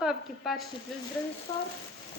Безрукавки перший плюс другий сорт.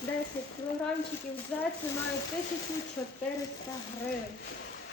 10 кілограмчиків за ціною 1400 гривень.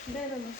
Дивимось.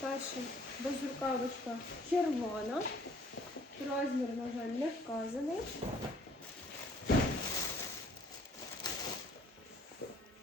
Перша безрукавочка червона. Розмір, на жаль, не вказаний.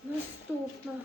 Наступна.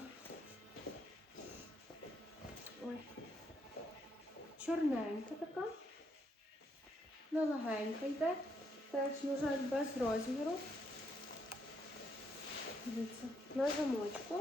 Ой. Чорненька така. Нелегенька йде. Теж, на жаль, без розміру. Дивіться, на замочку.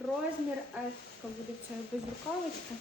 Розмір S буде це без рукавички.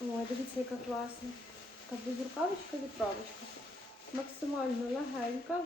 О, дивіться, яка класна. Така безрукавочка, вітровочка. Максимально легенька.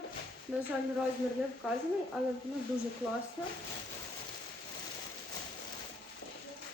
На жаль, розмір не вказаний, але вона дуже класна.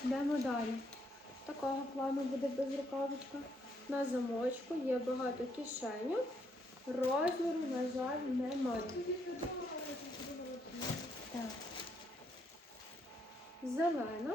Йдемо далі. Такого плану буде безрукавочка. На замочку є багато кишеню. Розміру, на жаль, немає. Так. Зелена.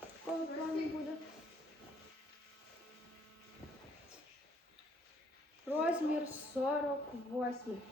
Такого плану буде. Розмір 48.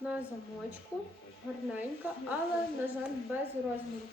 На замочку. Гарненька, але, на жаль, без розміру.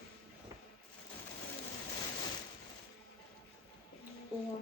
О,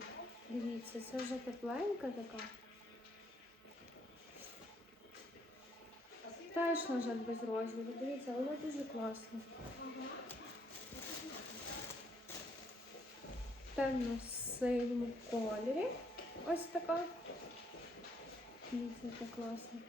дивіться, це вже тепленька така. Теж, на жаль, без розміру. Дивіться, вона дуже класна. В темно-синьому кольорі. Ось така. Дивіться, яка класна.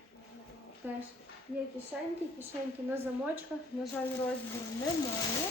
Теж є кишеньки, кишеньки на замочках. На жаль, розміру немає.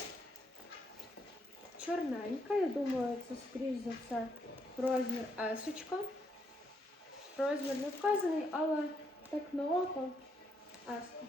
Чорненька, я думаю, це скоріш за все розмір есочка. Розмір не вказаний, але так на око еска.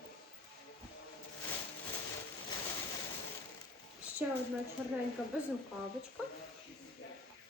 Ще одна чорненька безрукавочка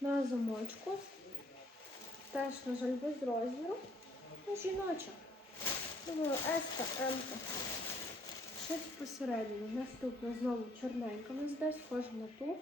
на замочку. Теж, на жаль, без розміру. Ну, жіноча. Думаю, еска, емка. Щось посередині. Наступна знову чорненька. У нас десь схожа на ту.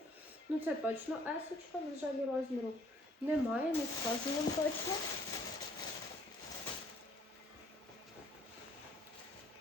Ну це точно есочка, на жаль, розміру немає, не скажу вам точно.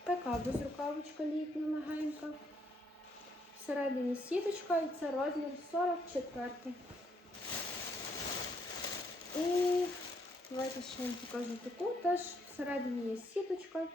Така безрукавочка літня легенька. Всередині сіточка і це розмір 44. І давайте ще вам покажу таку. Теж всередині є сіточка.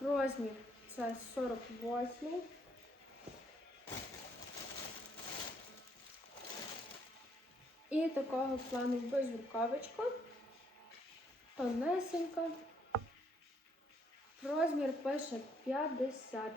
Розмір це 48. І такого плану безрукавочка. Тонесенька. Розмір пише 50.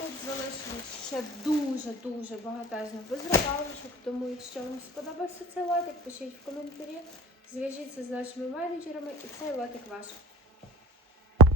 Тут залишилось ще дуже-дуже багатезно безрукавочок, тому якщо вам сподобався цей лотик, пишіть в коментарі, зв'яжіться з нашими менеджерами і цей лотик ваш.